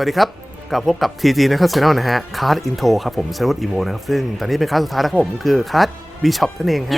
วัสดีครับกลับพบกับ TG National นะฮะคาร์ดอินโทรครับผมเซอร์วิสอีโมนะครับ ซึ่งตอนนี้เป็นคาร์ดสุดท้ายนะครับผมคือคาร์ดบิชอปนั่นเองฮะ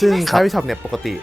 ซึ่งคาร์ดบิชอปเนี่ยปกติ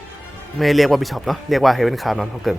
ไม่เรียกว่าบิชอปเนาะเรียกว่าเฮเวนคาร์ดนอนท้องเกิง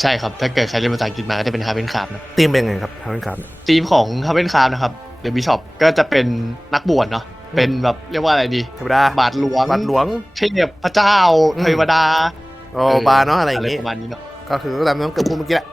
ใช่ครับ ถ้าเกิดใครเรียนภาษาอังกฤษมาก็จะเป็นฮาเวนคาร์ดนะธีมเป็นไงครับฮาเวนคาร์ดธีมของฮาเวนคาร์ดนะครับเดอะบิชอปก็จะเป็นนักบวชเนาะเป็นแบบเรียกว่าอะไรดีเทวดาบาทหลวงบาทหลวงเทพพระเจ้าเทวดาโอ้บาเนาะอะไรอย่างงี้ประมาณนี้เนาะก็คือตามน้องเกิดพูดเมื่อกี้แหละ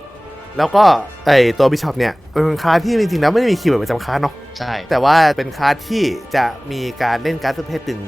แล้วก็ไอตัวบิชอปเนี่ยเป็นคาร์ดที่จริงๆแล้วไม่ได้มีคีย์เวิร์ดประจำคาร์ดเนาะใช่ แต่ว่าเป็นคาร์ดที่จะมีการเล่นการ์ดประเภทหนึ่ง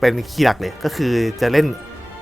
เป็นคีย์หลักเลยก็คือจะเล่น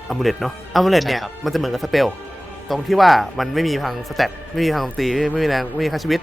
อัมูเลตเนาะอัมูเลตเนี่ยมันจะเหมือนกับสเปลตรงที่ว่ามันไม่มีพลังสเตตไม่มีพลังโจมตีไม่ไม่มีแรงไม่มีค่าชีวิต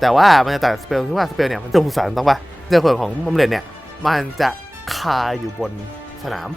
แต่ว่ามันจะต่างสเปลที่ว่าสเปลเนี่ยมันจงสารต้องปะในส่วนของอัมูเลตเนี่ย มันจะคาอยู่บนสนาม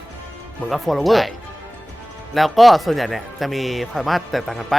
เหมือนกับฟอลโลเวอร์ใช่แล้วก็ส่วนใหญ่เนี่ยจะมีความสามารถแตกต่างกันไป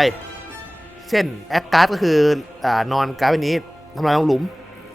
เช่นแอคการ์ดก็คืออานอนการ์ดใบนี้ทำลายลงหลุม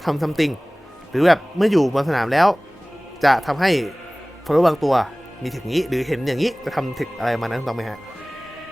ทำซัมติง หรือแบบเมื่ออยู่บนสนามแล้ว จะทำให้พลบางตัวมีเทคนี้ หรือเห็นอย่างนี้จะทำเทคอะไรมานั้นถูกต้องไหมฮะ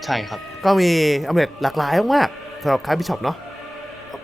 ใช่ครับ ก็มีอัมเลตหลากหลายมากๆสำหรับคาร์บิชอปเนาะ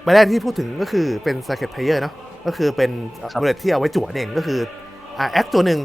ใบแรกที่พูดถึงก็คือเป็นสเก็ตเพลเยอร์เนาะก็คือเป็นครับอัมเลตที่เอาไว้จั่วเองก็คืออ่าแอคตัวหนึ่ง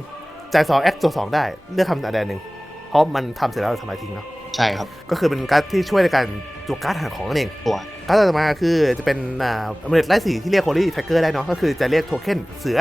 จ่ายสองแอคตัวสองได้เลือกทำแต่ใดหนึ่งเพราะมันทำเสร็จแล้วเราทำลายทิ้งเนาะ ใช่ครับ ก็คือเป็นการ์ดที่ช่วยในการจั่วการ์ดหาของนั่นเองตัวการ์ดต่อมาคือจะเป็นอ่าอัมเลตไล่สีที่เรียกโคลี่แท็กเกอร์ได้เนาะก็คือจะเรียกโทเค็นเสือ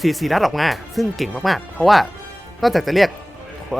สีสีรัดออกมา ซึ่งเก่งมากๆ เพราะว่านอกจากจะเรียก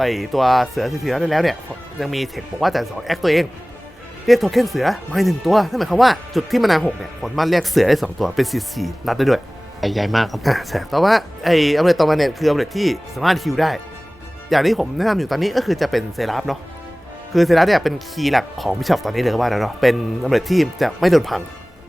ไอตัวเสือสีสีรัดได้แล้วเนี่ย ยังมีเทคบอกว่าจะสองแอคตัวเอง เรียกโทเค็นเสือมาหนึ่งตัวนั่นหมายความว่าจุดที่มันนางหกเนี่ยผลมันเรียกเสือได้สองตัวเป็นสีสีรัดได้ด้วยใหญ่มากครับอะใช่แต่ว่าไออัมเลตต่อมาเนี่ยคืออัมเลตที่สามารถฮิลได้อย่างที่ผมแนะนำอยู่ตอนนี้ก็คือจะเป็นเซราฟเนาะ คือเซราฟเนี่ยเป็นคีย์หลักของบิชอปตอนนี้เลยก็ว่าแล้วเนาะเป็นอัมเลตที่จะไม่โดนพัง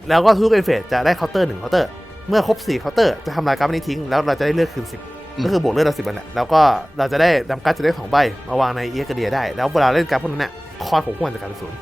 แล้วก็ทุกเอนเฟสจะได้เคาน์เตอร์หนึ่งเคาน์เตอร์เมื่อครบ4เคาน์เตอร์จะทำลายการ์ดนี้ทิ้งแล้วเราจะได้เลือกคืน 10อืมก็คือบวกเลือดเราสิบอันแหละแล้วก็เราจะได้นำการ์ดจะได้สองใบมาวางในเอียกระเดียได้ แล้วเวลาเล่นการ์ดพวกนั้นเนี่ยคอร์ดของพวกมันจะกลายเป็นศูนย์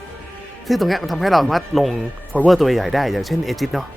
ซึ่งตรงเนี้ยมันทำให้เราสามารถลงฟอร์เวอร์ตัวใหญ่ได้อย่างเช่นเอจิตเนาะ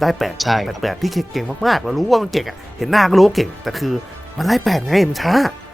ได้แปดใช่แปครัดบแปดที่เก่งมากๆเรารู้ว่ามันเก่งอะเห็นหน้าก็รู้ว่าเก่ง แต่คือมันไล่แปดไงมันช้า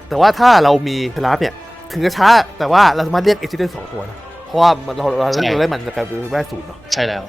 แต่ว่าถ้าเรามีเทลาฟเนี่ย ถึงจะช้า แต่ว่าเราสามารถเรียกเอจิตได้สองตัวนะ เพราะว่ามันเราเราเราเล่นมันจะกลายเป็นได้ศูนย์เนาะใช่แล้ว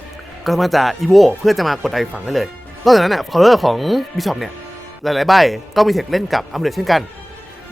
ก็มาจากอีโวเพื่อจะมากดไอฝั่งได้เลย นอกจากนั้นเนี่ยคอลเลอร์ของบิชอปเนี่ย หลายๆใบก็มีเทคเล่นกับอัมเลตเช่นกัน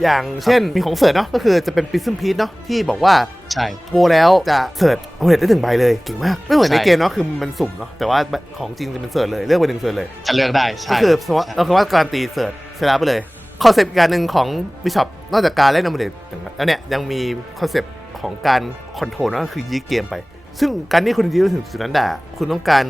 อย่างเช่นมีของเสิร์ชเนาะก็คือจะเป็นปิซึมพีทเนาะที่บอกว่าใช่โบแล้วจะเสิร์ชอัมเลตได้ถึงใบเลยเก่งมากไม่เหมือนในใช่เกมเนาะคือมันสุ่มเนาะแต่ว่าของจริงจะเป็นเสิร์ชเลยเลือกไปหนึ่งเสิร์ชเลยจะเลือกได้ก็ใช่คือสมมติใช่เราคือว่าการันตีเสิร์ชเซราไปเลย คอนเซปต์อีกการหนึ่งของบิชอปนอกจากการเล่นอัมเลตแล้วเนี่ยยังมีคอนเซปต์ของการคอนโทรลเนาะก็คือยื้อเกมไป ซึ่งการที่คุณยื้อถึงจุดนั้นได้อะคุณต้องการ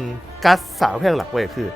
การดสาวเพื่อหลักไว้ยคือ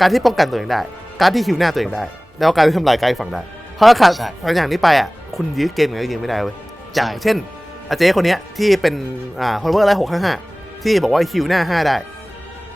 การที่ป้องกันตัวเองได้ การที่คิวหน้าตัวเองได้ แล้วการที่ทำลายกายฝั่งได้ เพราะถ้าขาดใช่สองอย่างนี้ไปอะคุณยื้อเกมอย่างเดียวยื้อไม่ได้เว้ยอย่างใช่เช่น อาเจ๊คนเนี้ยที่เป็นอ่าฮอลเวอร์ไลท์หกห้าห้าที่บอกว่าคิวหน้าห้าได้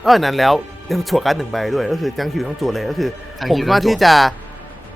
เออนั้นแล้วยังฉวการ์ดหนึ่งใบด้วย ก็คือจังคิวทั้งจัวเลยก็คือทั้งผมยืนสามารถทั้งที่จะ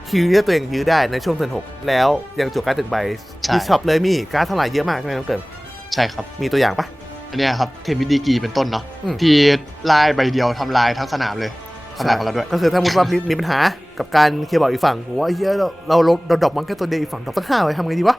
คิวที่ตัวเองยื้อได้ในช่วงเทิร์นหกแล้วยังจัวการ์ดหนึ่งใบใช่ที่ช็อปเลยมีการ์ดเท่าไหร่เยอะมากใช่ไหมน้องเกิดใช่ครับ มีตัวอย่างปะ อันเนี้ยครับเทมิดีกีเป็นต้นเนาะอืม ที่ไล่ใบเดียวทำลายทั้งสนามเลยสนามของเราด้วย ก็คือถ้ามุดว่ามีมีปัญหากับการเคลียร์บอร์ดอีกฝั่งผมว่าไอ้เหี้ยเราเราเราเราดรอปมันแค่ตัวเดียวอีกฝั่งดรอปตั้งห้าไว้ทำไงดีวะ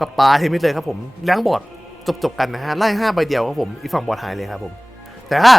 กับปลาเทมิดเลยครับผมล้างบอร์ดจบจบกันนะฮะไล่ห้าใบเดียวครับผมอีกฝั่งบอร์ดหายเลยครับผม แต่ถ้า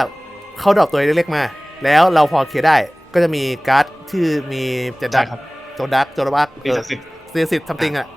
เขาดรอปตัวเล็กๆมา แล้วเราพอเคลียร์ได้ก็จะมีการ์ดที่มีเจดัใช่กครับ โจดักโจรบักตีศักดิ์สิทธิ์เซียสิตทัมติงอะ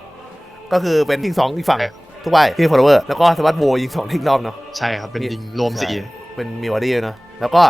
ก็คือเป็นทิ้งสองอีกฝั่งใช่ทุกใบที่ฟอลเวอร์แล้วก็สวัสดโวยิงสองทิ้งรอบเนาะใช่ครับ เป็นมีดิงรวมสีใช่เป็นมีวอดี้ด้วยเนอะแล้วก็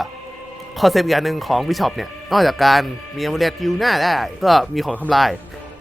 คอนเซปต์อีกอย่างหนึ่งของบิชอปเนี่ย นอกจากการมีอ m ม l เลตยูหน้าได้ ก็มีของทำลาย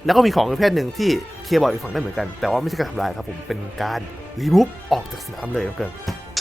แล้วก็มีของประเภทหนึ่งที่เคลียร์บอร์ดอีกฝั่งได้เหมือนกัน แต่ว่าไม่ใช่การทำลายครับผมเป็นการรีมูฟออกจากสนามเลยครับเกิน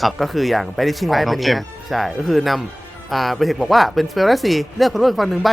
ครับก็คืออย่างไปได้ชิงไลท์ออกนไปอกนี้เกมฮะใช่ก็คือนำอ่าไปเทคบอกว่าเป็นสเปลเลสซีเลือกคนร่วมฝั่งหนึ่งใบ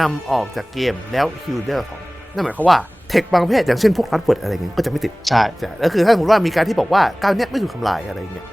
นำออกจากเกมแล้วฮิลเดอร์ของนั่นหมายความว่าเทคบางประเภทอย่างเช่นพวกรัดเปิดอะไรเงี้ยก็จะไม่ติดใช่แล้วคือถ้าสมมติว่ามีการที่บอกว่าก้าวเนี้ยไม่ถูกทำลายอะไรเงี้ย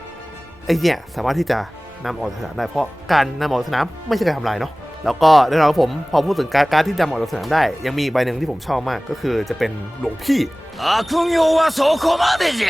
ไอเนี้ยสามารถที่จะนำออกสนามได้เพราะการนำออกสนามไม่ใช่การทำลายเนาะแล้วก็ในเราผมพอพูดถึงการที่นำออกสนามได้ ยังมีใบหนึ่งที่ผมชอบมากก็คือจะเป็นหลวงพี่อาคุโยวะโซโคมาเดจ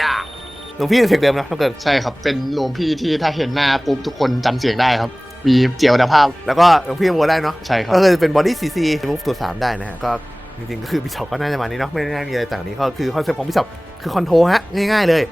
หลวงพี่เสียงเดิมนะน้องเกินใช่ครับเป็นหลวงพี่ที่ถ้าเห็นหน้าปุ๊บทุกคนจำเสียงได้ครับ มีเจียวดาภาพ แล้วก็หลวงพี่โมได้เนาะใช่ครับ ก็คือเป็นบอดี้ซีซีมูฟตัวสามได้นะฮะก็จริงๆก็คือบิชอปก็น่าจะมานี้เนาะไม่ได้มีอะไรต่างนี้ก็คือคอนเซ็ปต์ของบิชอปคือคอนโทรฮะง่ายๆเลย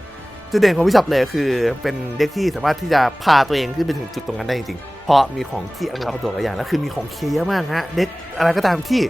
จุดเด่นของบิชอปเลยคือเป็นเด็กที่สามารถที่จะพาตัวเองขึ้นไปถึงจุดตรงนั้นได้จริงๆเพราะมีของที่อำนวยความสะดวกหลายอย่างแล้วคือมีของเคเยอะมากฮะเด็กอะไรก็ตามที่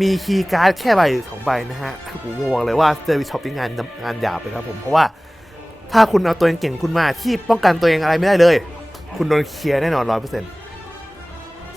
มีคีย์การ์ดแค่ใบหรือสองใบนะฮะผมมองเลยว่าเจอบิชอปที่งานงานหยาบเลยครับผมเพราะว่าถ้าคุณเอาตัวเองเก่งคุณมาที่ป้องกันตัวเองอะไรไม่ได้เลย คุณโดนเคลียร์แน่นอนร้อยเปอร์เซ็นต์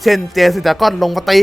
เช่นเจสิดากอนลงมาตี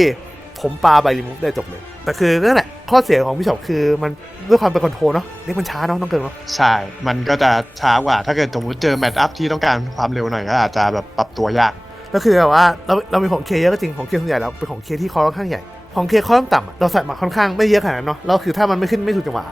ผมปาใบรีมูฟได้จบเลย แต่คือนั่นแหละ ข้อเสียของบิชอปคือมันด้วยความเป็นคอนโทรลเนาะเด็กมันช้าเนาะต้องเกินเนาะใช่ มันก็จะช้ากว่า ถ้าเกิดสมมติเจอแมตช์อัพที่ต้องการความเร็วหน่อยก็อาจจะแบบปรับตัวยากก็คือแบบว่าเราเรามีของเคเยอะก็จริงของเคส่วนใหญ่แล้วเป็นของเคที่คอค่อนข้างใหญ่ ของเคคอต่ำอะเราใส่มาค่อนข้างไม่เยอะขนาดนั้นเนาะแล้วคือถ้ามันไม่ขึ้นไม่ถูกจังหวะ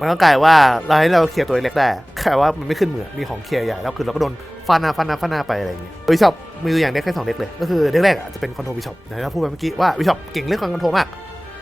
มันก็กลายว่าเราให้เราเคลียร์ตัวเล็กได้กลายว่ามันไม่ขึ้นเหมือนมีของเคลียร์ใหญ่แล้วคือเราก็โดน ฟาดหน้าฟาดหน้าฟาดหน้าไปอะไรอย่างเงี้ยวิชอปมีตัวอย่างเด็กแค่สองเด็กเลย ก็คือเด็กแรกอะจะเป็นคอนโทรวิชอปนะเราพูดไปเมื่อกี้ว่าวิชอปเก่งเรื่องคอนโทรมาก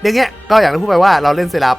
เด็กเนี้ยก็อย่างที่พูดไปว่าเราเล่นเซรับ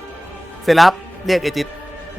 เซรับเรียกเอจิต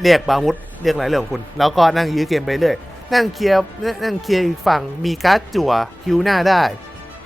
เรียกบามุดเรียกอะไรเรื่องของคุณ แล้วก็นั่งยื้อเกมไปเรื่อยนั่งเคลียร์นั่งเคลียร์อีกฝั่งมีการ์ดจั่วฮิวหน้าได้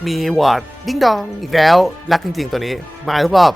มีวอร์ดดิ้งดองอีกแล้วรักจริง ๆ ตัวนี้มาทุกรอบ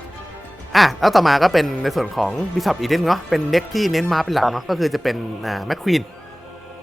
อะแล้วต่อมาก็เป็นในส่วนของบิชอปอีเดนเนาะเป็นเด็กที่เน้นมาเป็นหลักเนาะก็คือจะเป็นอ่าแมคควีน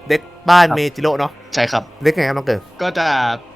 เด็กบ้านครับเมจิโร่เนาะใช่ครับ เด็กไงครับน้องเกิงก็จะ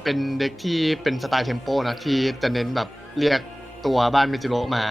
เป็นเด็กที่เป็นสไตล์เทมโปนะที่จะเน้นแบบเรียกตัวบ้านเมจิโรมา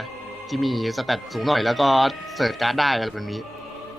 ที่มีสแตทสูงหน่อยแล้วก็เสิร์ชการ์ดได้อะไรแบบนี้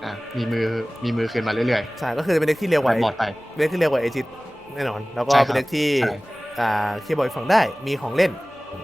อะมีมือมีมือขึ้นมาเรื่อยใช่ก็คือจะเป็นเด็กที่เร็วๆกว่าบอดไปเป็นเด็กที่เร็วกว่าเอจิตแน่นอน แล้วก็ใช่ครับ เป็นเด็กที่ ใช่ อ่าเคลียร์บอยฝั่งได้มีของเล่น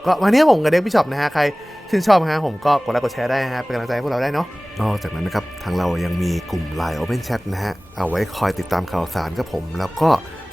ก็วันนี้ผมกับเด็กบิชอปนะฮะ ใคร ชื่นชอบนะฮะผมก็กดไลค์กดแชร์ได้นะฮะเป็นกำลังใจให้พวกเราได้เนาะนอกจากนั้นนะครับ ทางเรายังมีกลุ่ม Line Open Chat นะฮะ เอาไว้คอยติดตามข่าวสารกับผม แล้วก็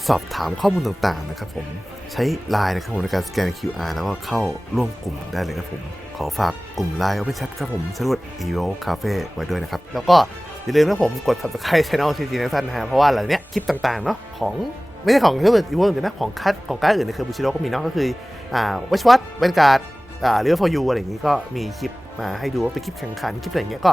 สอบถามข้อมูลต่างๆนะครับผมใช้ Line นะครับผมในการสแกน QR แล้วก็เข้าร่วมกลุ่มได้เลยครับผม ขอฝากกลุ่ม Line Open Chat ครับผมสรุป e v o Cafe ไว้ด้วยนะครับ แล้วก็อย่าลืมนะผมกด subscribe channel CG n e x o n นะฮะเพราะว่าหลังเนี้ยคลิปต่างๆเนาะของไม่ใช่ของเรื่องอีเวอร์อื่นนะของคัดของการดอื่นในเคอร์บูชิโร่ก็มีเนาะก็คืออ่าวัชวัตเวนการ์ดอ่า เรือฟอร์ยูอะไรอย่างงี้ก็มีคลิปมาให้ดูว่าเป็นคลิปแข่งขันคลิปอะไรอย่างเงี้ยก็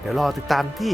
เดี๋ยวรอติดตามที่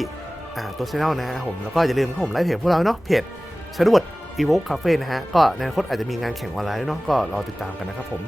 อ่าตัวช anel นะครับผมแล้วก็อย่าลืมครับผมไลฟ์เพจพวกเราเนาะเพจชาร์ดวดอีโวคาเฟ่นะฮะก็ในอนาคตอาจจะมีงานแข่งออนไลน์ด้วยเนาะก็รอติดตามกันนะครับผม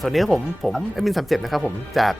ส่วนนี้ครับผมผมเอมินสามเจ็ดนะครับผมจาก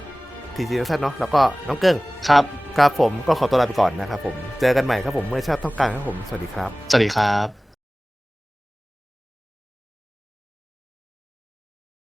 ทีจีนัทเนาะแล้วก็น้องเกิ้งครับครับผมก็ขอตัวลาไปก่อนนะครับผมเจอกันใหม่ครับผมเมื่อชาติต้องการครับผมสวัสดีครับ สวัสดีครับ